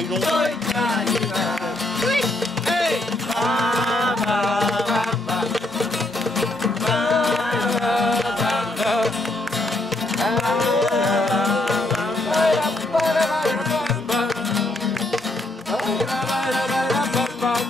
longue.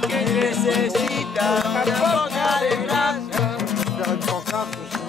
que necesita una poca de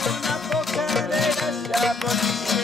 una poca de por ti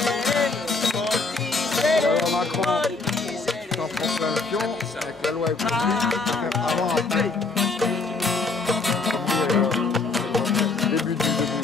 por ti por ti pion, avec la loi économique, avant, après. Euh, Début du début.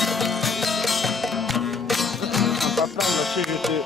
Un papa, on l'a CGT.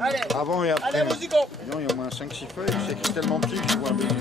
Allez, Avant et après. allez, musico Non, il y a au moins 5-6 feuilles, c'est écrit tellement petit que je vois un début.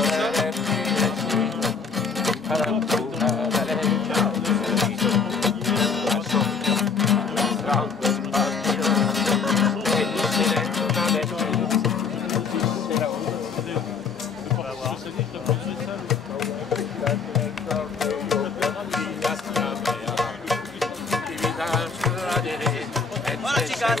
Chicas.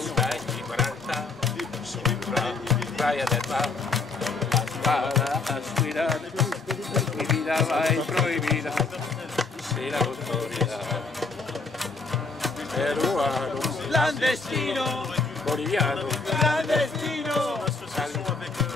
Mi vida va prohibida, será autoridad. Peruano, Clandestino, boliviano, clandestino,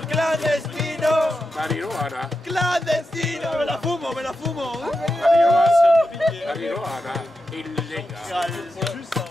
clandestino, marihuana, clandestino. Me la fumo, me la fumo. marihuana, marihuana, ilegal.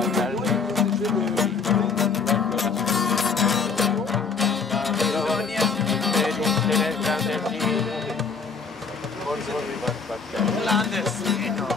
Clandestino,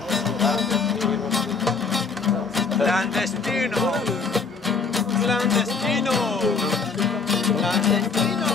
clandestino, clandestino, clandestino.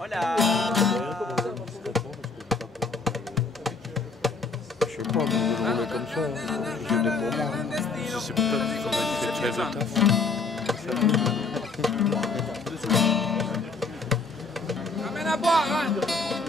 Hola. Je sais pas, mais voulais comme ça. hein. C'est peut-être de taf. Amène à boire, hein